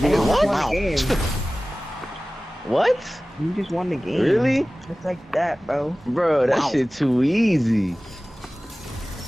What? won the game. What? You just won the game. Really? Just like that, bro. Bro, that Wow. shit too easy.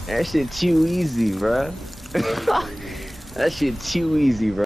That shit too easy, bro. that shit too easy, bro.